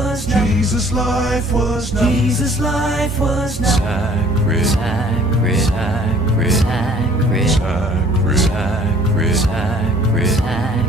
Jesus' life was not. Jesus' life was not. Jesus' life was not. Sacred, Sacred, sacred, sacred, sacred, sacred, sacred. sacred.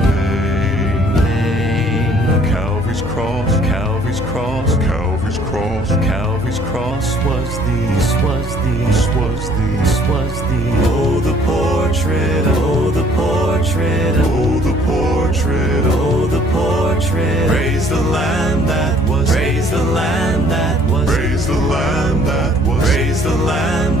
Was this was the, oh the portrait, oh the portrait, oh the portrait, oh the portrait. praise the Lamb that was, Praise the Lamb that was, praise the Lamb that was, praise the Lamb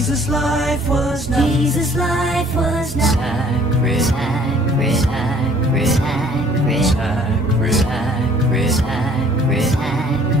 Jesus' life was not Jesus' life was not. sacred, Sacred, sacred, sacred, sacred, sacred, sacred, sacred.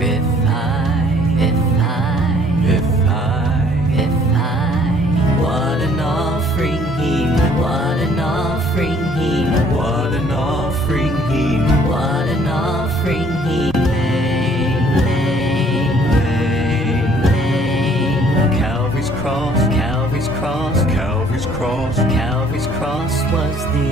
If I, If I, if I, if I, what an offering he what an offering he what an offering he what an offering he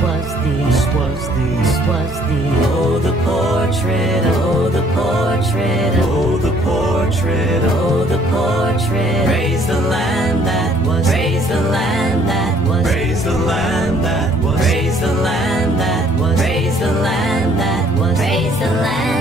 these, was these, was these, was these. Oh, the portrait, oh, the portrait, oh the portrait, oh, the portrait. praise the Lamb that was, Praise the Lamb that was, praise the Lamb that was, praise the Lamb that was, praise the Lamb that was, Praise the Lamb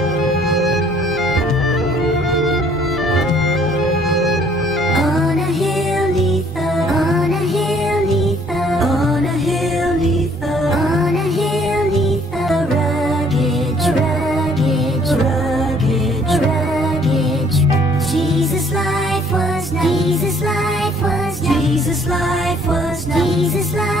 Jesus' life was now. Jesus' life.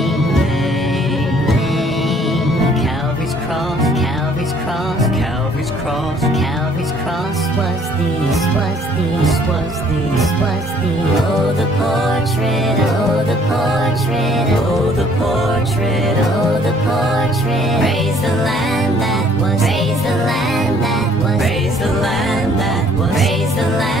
These, was these, was these. Oh, the portrait, oh, the portrait, oh, the portrait, oh, the portrait. Praise the Lamb that was, praise the Lamb that was, praise the Lamb that was, praise the Lamb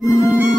嗯。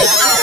Ah!